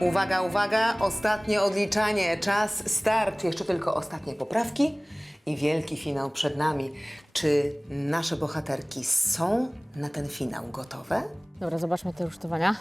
Uwaga, uwaga, ostatnie odliczanie, czas start. Jeszcze tylko ostatnie poprawki i wielki finał przed nami. Czy nasze bohaterki są na ten finał gotowe? Dobra, zobaczmy te rusztowania.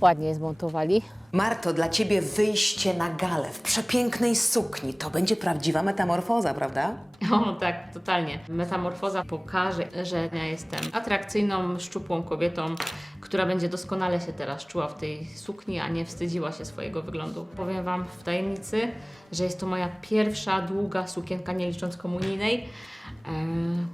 Ładnie je zmontowali. Marto, dla ciebie wyjście na galę w przepięknej sukni to będzie prawdziwa metamorfoza, prawda? O tak, totalnie. Metamorfoza pokaże, że ja jestem atrakcyjną, szczupłą kobietą, która będzie doskonale się teraz czuła w tej sukni, a nie wstydziła się swojego wyglądu. Powiem Wam w tajemnicy, że jest to moja pierwsza długa sukienka, nie licząc komunijnej, e,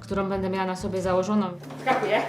którą będę miała na sobie założoną. Skakuję.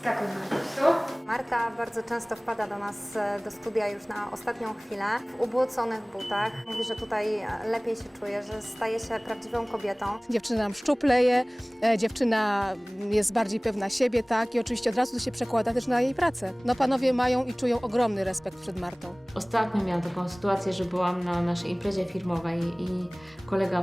Skakuj Marysiu. Marta bardzo często wpada do nas e, do studia już na ostatnią chwilę w ubłoconych butach. Mówi, że tutaj e, lepiej się czuje, że staje się prawdziwą kobietą. Dziewczyna nam szczupleje, e, dziewczyna jest bardziej pewna siebie, tak? I oczywiście od razu to się przekłada też na jej pracę. No panowie mają i czują ogromny respekt przed Martą. Ostatnio miałam taką sytuację, że byłam na naszej imprezie firmowej i kolega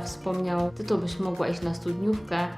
wspomniał, ty to byś mogła iść na studniówkę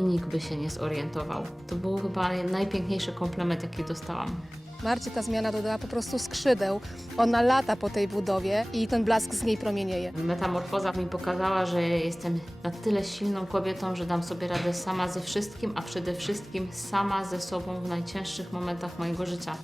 i nikt by się nie zorientował. To był chyba najpiękniejszy komplement, jaki dostałam. Marcie ta zmiana dodała po prostu skrzydeł. Ona lata po tej budowie i ten blask z niej promienieje. Metamorfoza mi pokazała, że jestem na tyle silną kobietą, że dam sobie radę sama ze wszystkim, a przede wszystkim sama ze sobą w najcięższych momentach mojego życia.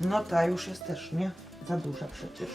No ta już jest też, nie? Za duża przecież.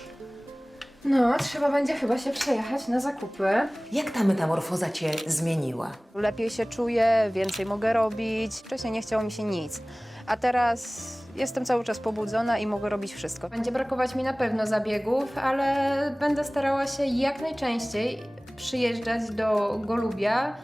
No, trzeba będzie chyba się przejechać na zakupy. Jak ta metamorfoza cię zmieniła? Lepiej się czuję, więcej mogę robić. Wcześniej nie chciało mi się nic, a teraz jestem cały czas pobudzona i mogę robić wszystko. Będzie brakować mi na pewno zabiegów, ale będę starała się jak najczęściej przyjeżdżać do Golubia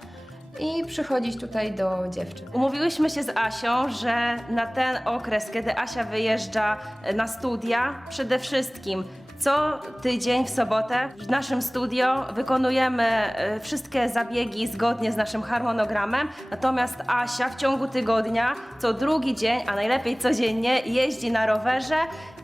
i przychodzić tutaj do dziewczyn. Umówiłyśmy się z Asią, że na ten okres, kiedy Asia wyjeżdża na studia, przede wszystkim co tydzień w sobotę w naszym studio wykonujemy e, wszystkie zabiegi zgodnie z naszym harmonogramem. Natomiast Asia w ciągu tygodnia, co drugi dzień, a najlepiej codziennie, jeździ na rowerze,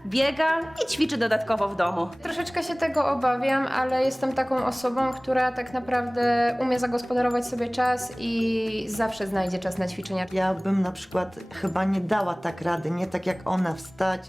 biega i ćwiczy dodatkowo w domu. Troszeczkę się tego obawiam, ale jestem taką osobą, która tak naprawdę umie zagospodarować sobie czas i zawsze znajdzie czas na ćwiczenia. Ja bym na przykład chyba nie dała tak rady, nie tak jak ona wstać,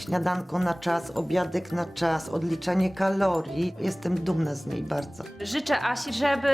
śniadanko na czas, obiadek na czas, odliczanie kalorii. Jestem dumna z niej bardzo. Życzę Asi, żeby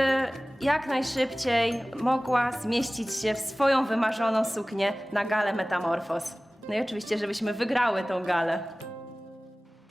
jak najszybciej mogła zmieścić się w swoją wymarzoną suknię na galę Metamorfos. No i oczywiście, żebyśmy wygrały tą galę.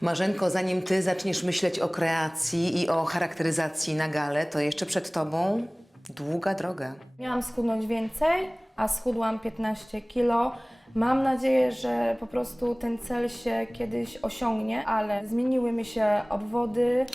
Marzenko, zanim ty zaczniesz myśleć o kreacji i o charakteryzacji na galę, to jeszcze przed tobą długa droga. Miałam schudnąć więcej, a schudłam 15 kilo. Mam nadzieję, że po prostu ten cel się kiedyś osiągnie, ale zmieniły mi się obwody,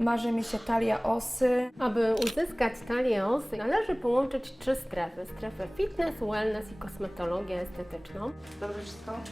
marzy mi się talia osy. Aby uzyskać talię osy, należy połączyć trzy strefy. Strefę fitness, wellness i kosmetologię estetyczną.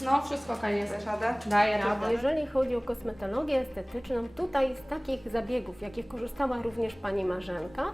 No, wszystko okej, jest radę. Daję radę. Jeżeli chodzi o kosmetologię estetyczną, tutaj z takich zabiegów, jakich korzystała również Pani Marzenka,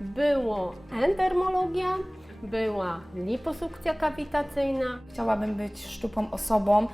było endermologia, była liposukcja kawitacyjna, Chciałabym być szczupłą osobą,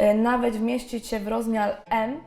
y, nawet wmieścić się w rozmiar M.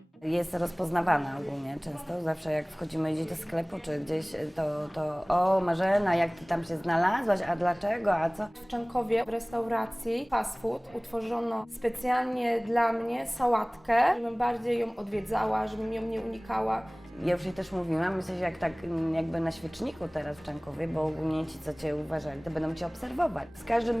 Jest rozpoznawana ogólnie często. Zawsze jak wchodzimy gdzieś do sklepu czy gdzieś, to, to o Marzena, jak ty tam się znalazłaś, a dlaczego, a co? W Czankowie w restauracji fast food utworzono specjalnie dla mnie sałatkę, żebym bardziej ją odwiedzała, żebym ją nie unikała. Ja już jej też mówiłam, jesteś jak tak jakby na świeczniku teraz w Czankowie, bo ogólnie ci, co cię uważali, to będą cię obserwować. Z każdym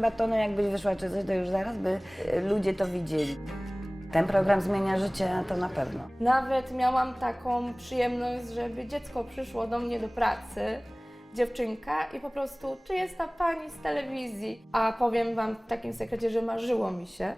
batonem jakbyś wyszła czy coś, to już zaraz by y, ludzie to widzieli. Ten program zmienia życie, to na pewno. Nawet miałam taką przyjemność, żeby dziecko przyszło do mnie do pracy, dziewczynka, i po prostu, czy jest ta pani z telewizji? A powiem Wam w takim sekrecie, że marzyło mi się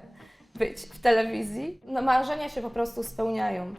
być w telewizji. No, marzenia się po prostu spełniają.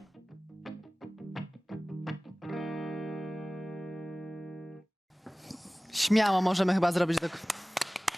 Śmiało możemy chyba zrobić tak.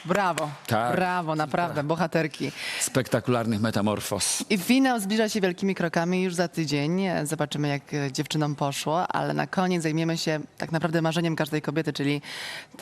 Brawo, Tak. brawo, naprawdę, bohaterki. Spektakularnych metamorfoz. I finał zbliża się wielkimi krokami już za tydzień. Zobaczymy, jak e, dziewczynom poszło, ale na koniec zajmiemy się tak naprawdę marzeniem każdej kobiety, czyli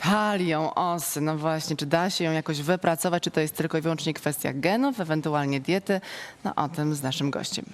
talią osy. No właśnie, czy da się ją jakoś wypracować, czy to jest tylko i wyłącznie kwestia genów, ewentualnie diety? No o tym z naszym gościem.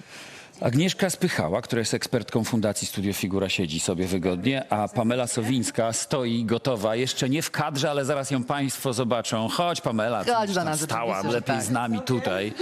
Agnieszka Spychała, która jest ekspertką Fundacji Studio Figura, siedzi sobie wygodnie, a Pamela Sowińska stoi gotowa, jeszcze nie w kadrze, ale zaraz ją Państwo zobaczą. Chodź Pamela, Chodź do nas, stała oczywiście, że lepiej tak. z nami tutaj.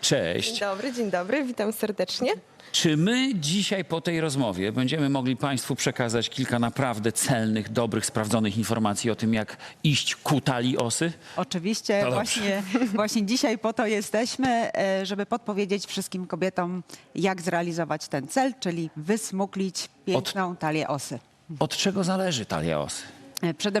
Cześć. Dzień dobry, dzień dobry, witam serdecznie. Czy my dzisiaj po tej rozmowie będziemy mogli Państwu przekazać kilka naprawdę celnych, dobrych, sprawdzonych informacji o tym, jak iść ku talii osy? Oczywiście, To dobrze. właśnie, właśnie dzisiaj po to jesteśmy, e, żeby podpowiedzieć wszystkim kobietom, jak zrealizować ten cel, czyli wysmuklić piękną talię osy. Od czego zależy talia osy? E, Przede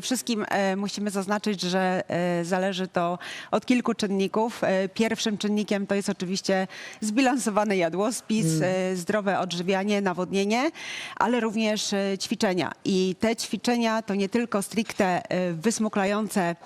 wszystkim e, musimy zaznaczyć, że e, zależy to od kilku czynników. Pierwszym czynnikiem to jest oczywiście zbilansowany jadłospis, e, zdrowe odżywianie, nawodnienie, ale również ćwiczenia. I te ćwiczenia to nie tylko stricte wysmuklające,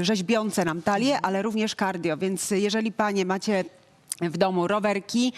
rzeźbiące nam talię, ale również cardio. Więc jeżeli panie macie w domu rowerki,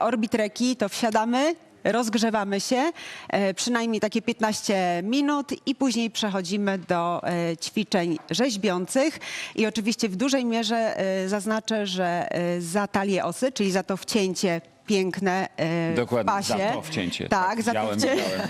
orbitreki, to wsiadamy, rozgrzewamy się e, przynajmniej takie 15 minut i później przechodzimy do e, ćwiczeń rzeźbiących. I oczywiście w dużej mierze e, zaznaczę, że za talię osy, czyli za to wcięcie piękne Dokładnie, w pasie. za to wcięcie. Tak, za to wcięcie.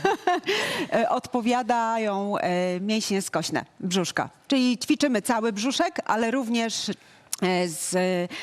odpowiadają mięśnie skośne brzuszka. Czyli ćwiczymy cały brzuszek, ale również z,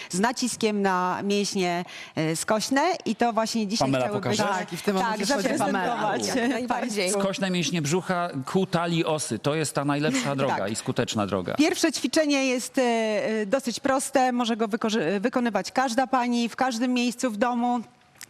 z naciskiem na mięśnie e, skośne i to właśnie dzisiaj Pamela, chciałybyśmy tak, I w tym tak, momencie wchodzi zaprezentować Pamela. najbardziej. Skośne mięśnie brzucha ku talii osy. To jest ta najlepsza droga Tak. i skuteczna droga. Pierwsze ćwiczenie jest e, e, dosyć proste, może go wykorzy- wykonywać każda pani w każdym miejscu w domu.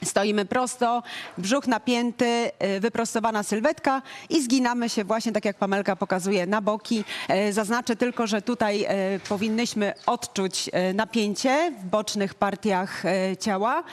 Stoimy prosto, brzuch napięty, e, wyprostowana sylwetka i zginamy się właśnie tak jak Pamelka pokazuje na boki. E, Zaznaczę tylko, że tutaj e, powinnyśmy odczuć napięcie w bocznych partiach ciała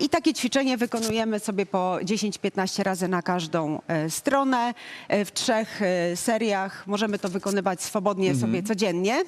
i takie ćwiczenie wykonujemy sobie po 10-15 razy na każdą stronę w trzech seriach. Możemy to wykonywać swobodnie sobie codziennie.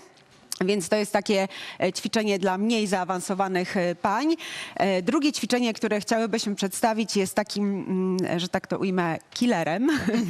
Więc to jest takie e, ćwiczenie dla mniej zaawansowanych e, pań. E, Drugie ćwiczenie, które chciałybyśmy przedstawić jest takim, mm, że tak to ujmę, killerem.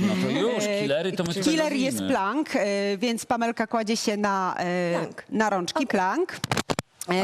No to już, killery to my tutaj Killer jest plank, więc Pamelka kładzie się na, e, na rączki, plank.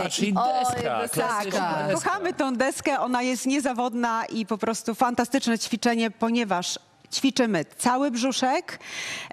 A, czyli deska, tak, klasyczna deska. kochamy tą deskę, ona jest niezawodna i po prostu fantastyczne ćwiczenie, ponieważ ćwiczymy cały brzuszek,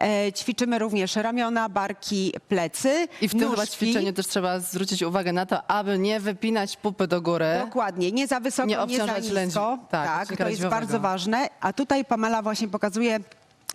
e, ćwiczymy również ramiona, barki, plecy, I w tym chyba ćwiczeniu też trzeba zwrócić uwagę na to, aby nie wypinać pupy do góry. Dokładnie, nie za wysoko, Nie nie, za obciążać nisko. lędźwi- tak, tak to jest bardzo ważne. A tutaj Pamela właśnie pokazuje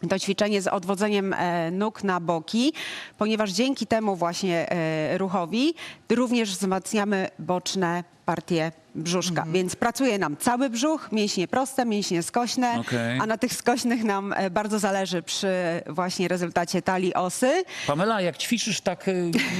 to ćwiczenie z odwodzeniem e, nóg na boki, ponieważ dzięki temu właśnie e, ruchowi również wzmacniamy boczne partie brzuszka. Mhm. Więc pracuje nam cały brzuch, mięśnie proste, mięśnie skośne, Okej. a na tych skośnych nam e, bardzo zależy przy właśnie rezultacie talii osy. Pamela, jak ćwiczysz tak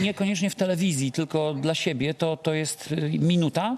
niekoniecznie w telewizji, tylko dla siebie, to, to jest minuta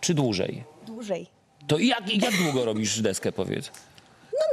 czy dłużej? Dłużej. To jak, jak długo robisz deskę, powiedz?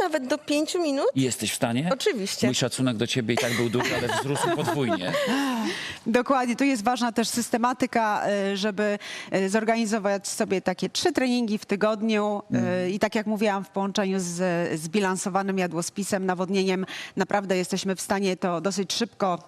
Nawet do pięciu minut. Jesteś w stanie? Oczywiście. Mój szacunek do ciebie i tak był duży, ale wzrósł podwójnie. Dokładnie, tu jest ważna też systematyka, e, żeby e, zorganizować sobie takie trzy treningi w tygodniu e, i tak jak mówiłam, w połączeniu z zbilansowanym jadłospisem, nawodnieniem, naprawdę jesteśmy w stanie to dosyć szybko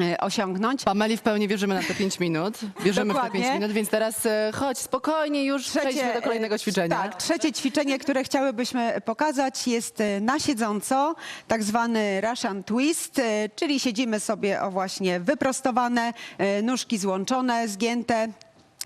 e, osiągnąć. Pameli w pełni wierzymy na te 5 minut. Wierzymy w te Dokładnie. 5 minut, więc teraz e, chodź spokojnie już przejdźmy do kolejnego e, ćwiczenia. Tak, trzecie ćwiczenie, które chciałybyśmy pokazać jest e, na siedząco, tak zwany Russian twist, e, czyli siedzimy sobie o właśnie wyprostowane, e, nóżki złączone, zgięte.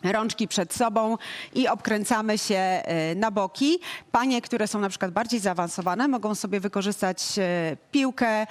Rączki przed sobą i obkręcamy się e, na boki. Panie, które są na przykład bardziej zaawansowane, mogą sobie wykorzystać e, piłkę, e,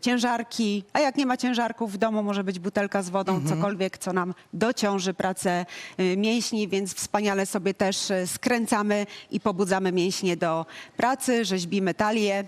ciężarki, a jak nie ma ciężarków w domu, może być butelka z wodą, cokolwiek, co nam dociąży pracę mięśni, więc wspaniale sobie też skręcamy i pobudzamy mięśnie do pracy, rzeźbimy talię,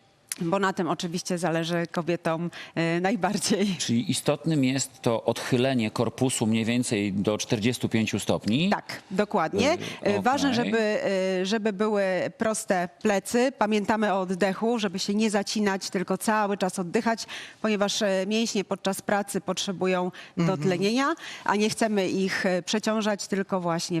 bo na tym oczywiście zależy kobietom e, najbardziej. Czyli istotnym jest to odchylenie korpusu mniej więcej do 45 stopni. Tak, dokładnie. Y, okej. Ważne, żeby, żeby były proste plecy. Pamiętamy o oddechu, żeby się nie zacinać, tylko cały czas oddychać, ponieważ e, mięśnie podczas pracy potrzebują dotlenienia, a nie chcemy ich e, przeciążać, tylko właśnie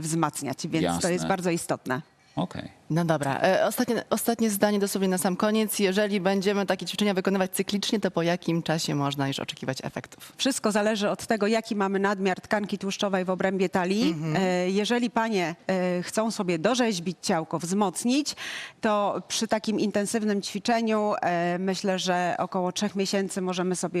wzmacniać, więc to Jasne. jest bardzo istotne. Okej. No dobra, e, ostatnie, ostatnie zdanie dosłownie na sam koniec. Jeżeli będziemy takie ćwiczenia wykonywać cyklicznie, to po jakim czasie można już oczekiwać efektów? Wszystko zależy od tego, jaki mamy nadmiar tkanki tłuszczowej w obrębie talii. E, Jeżeli panie e, chcą sobie dorzeźbić ciałko, wzmocnić, to przy takim intensywnym ćwiczeniu myślę, że około trzech miesięcy możemy sobie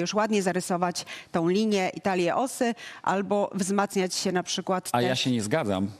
już ładnie zarysować tą linię i talię osy, albo wzmacniać się na przykład A też ja się nie zgadzam.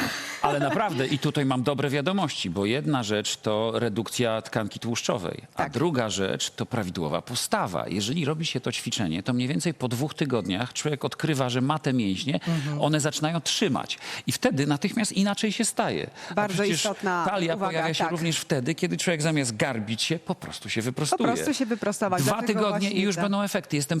Ale naprawdę, i tutaj mam dobre wiadomości, bo jedna rzecz to redukcja tkanki tłuszczowej, a druga rzecz to prawidłowa postawa. Jeżeli robi się to ćwiczenie, to mniej więcej po dwóch tygodniach człowiek odkrywa, że ma te mięśnie, one zaczynają trzymać. I wtedy natychmiast inaczej się staje. A Bardzo przecież istotna talia uwaga, pojawia się tak. również wtedy, kiedy człowiek zamiast garbić się, po prostu się wyprostuje. Po prostu się wyprostować. Dwa Dlatego tygodnie właśnie i już tak. będą efekty, jestem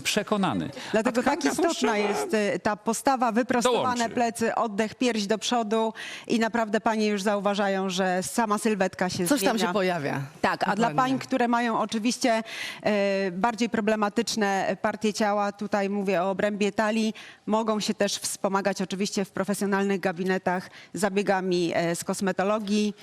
przekonany. Dlatego A tak tkanka istotna tłuszczowa- jest y, ta postawa, wyprostowane Dołączy. plecy, oddech, pierś do przodu i naprawdę panie już zauważają, że sama sylwetka się Coś zmienia. tam się pojawia. Tak, a dla pań, które mają oczywiście e, bardziej problematyczne partie ciała, tutaj mówię o obrębie talii, mogą się też wspomagać oczywiście w profesjonalnych gabinetach zabiegami e, z kosmetologii,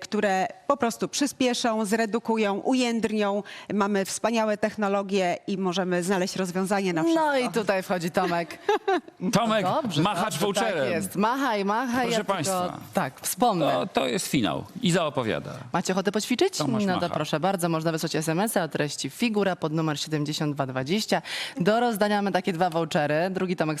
które po prostu przyspieszą, zredukują, ujędrnią. Mamy wspaniałe technologie i możemy znaleźć rozwiązanie na wszystko. No i tutaj wchodzi Tomek. Tomek, Dobrze, machacz dobrze, voucherem. Tak jest. Machaj, machaj. Proszę ja tylko, państwa. tak, wspomnę. To, to jest finał. Iza opowiada. Macie ochotę poćwiczyć? Tomasz no to macha. proszę bardzo, można wysłać SMS-a o treści figura pod numer 7220. Do rozdania mamy takie dwa vouchery. Drugi Tomek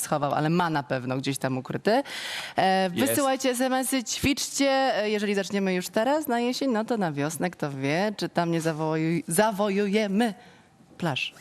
schował, ale ma na pewno gdzieś tam ukryty. E, Jest. wysyłajcie SMS-y, ćwiczcie. E, Jeżeli zaczniemy już teraz na jesień, no to na wiosnę, kto wie, czy tam nie zawojuj, zawojujemy plaż.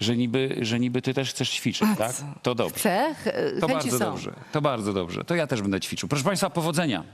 Że niby, że niby ty też chcesz ćwiczyć, tak? To dobrze. Chcę, ch- To chęci bardzo są. dobrze. To bardzo dobrze. To ja też będę ćwiczył. Proszę Państwa, powodzenia.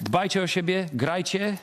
Dbajcie o siebie, grajcie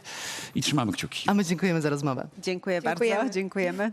i trzymamy kciuki. A my dziękujemy za rozmowę. Dziękuję Dziękujemy. bardzo. Dziękujemy.